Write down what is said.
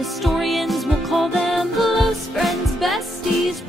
historians will call them close friends, besties,